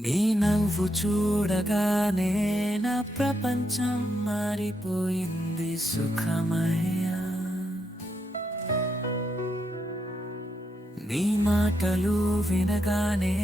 నీ నవ్వు చూడగానే నా ప్రపంచం మారిపోయింది సుఖమయ్యా. నీ మాటలు వినగానే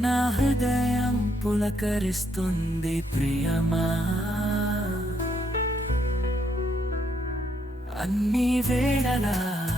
నా హృదయం పులకరిస్తుంది ప్రియమా. అన్ని వేళలా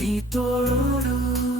నీ తోడు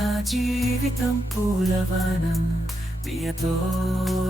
నా జీవితం పూలవనం? ప్రియతో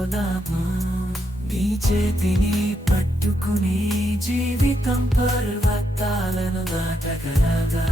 నామం నీ చేతిని పట్టుకుని జీవితం పర్వతాలను దాటగలగా?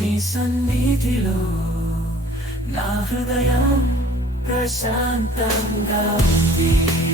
నీ సన్నిధిలో నా హృదయం ప్రశాంతంగా ఉంది.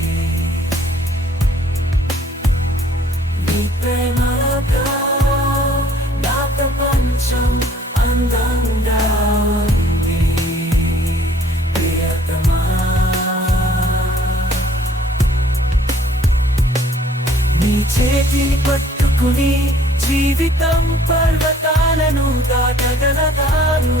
నీ చేతి పట్టుకుని జీవితం పర్వతాలను దాటగలగాను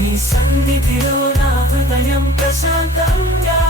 నీ సన్నిధిలో నా హృదయం ప్రశాంతంగా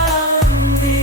ఉంది.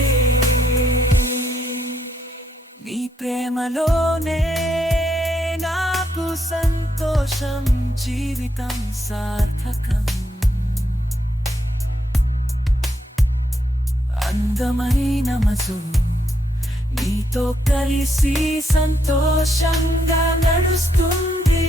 నీ ప్రేమలోనే నాకు సంతోషం జీవితం సార్థకం. అందమైన మసు నీతో కలిసి సంతోషంగా నడుస్తుంది.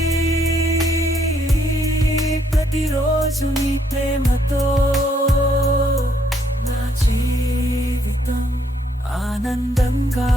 ప్రతిరోజు నీ ప్రేమతో నా జీవితం ఆనందంగా